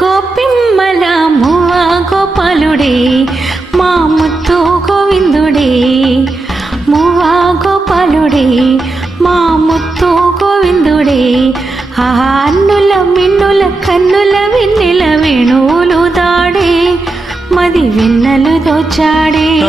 గోపిమ్మల మువ్వ గోపాలుడే మా ముత్తు గోవిందుడే. మువ్వ గోపాలుడే మా ముత్తు గోవిందుడే. ఆ అన్నుల మిన్నుల కన్నుల వెన్నెల వేణువులు దాడే మది వెన్నెలు దోచాడే.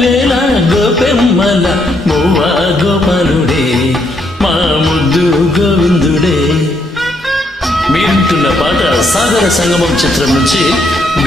వేల గోపెమ్మల మువ్వ గోపాలుడే మా ముద్దు గోవిందుడే. మీరింటున్న పాట సాగర సంగమం చిత్రం నుంచి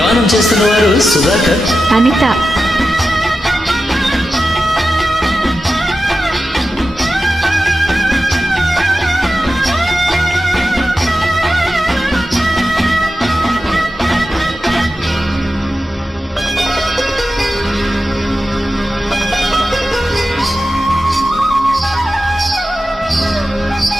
గానం చేస్తున్న వారు సుధాకర్. అనిత.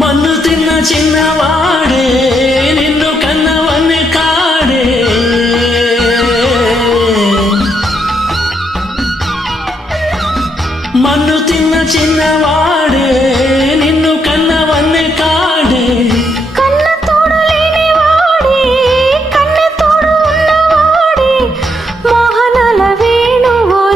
మన్ను తిన్న చిన్నవాడే.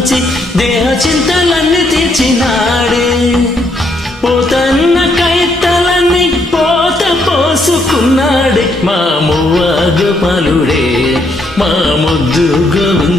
చీరలన్నీ దేహ చింతలన్నీ తీర్చినాడే. పోతన్న కైతలన్నీ పోత పోసుకున్నాడే. మా మువ్వ గోపాలుడే మా ముద్దు గోవిందుడే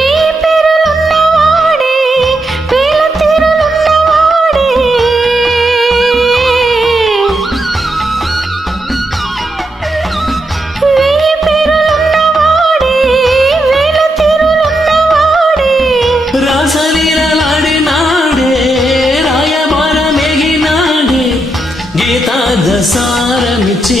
சாரமிச்சி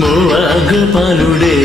గోపాలుడే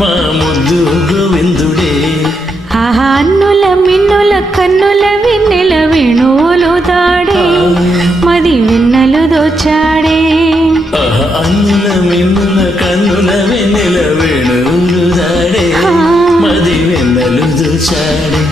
మా ముద్దు గోవిందుడే. ఆహా అన్నుల మిన్నుల కన్నుల వెన్నెల వేణువులు దాడే మది వెన్నెలు దోచాడే. అన్నుల మిన్నుల కన్నుల వెన్నెల వేణువులు దాడే మది వెన్నెలు దూచాడే.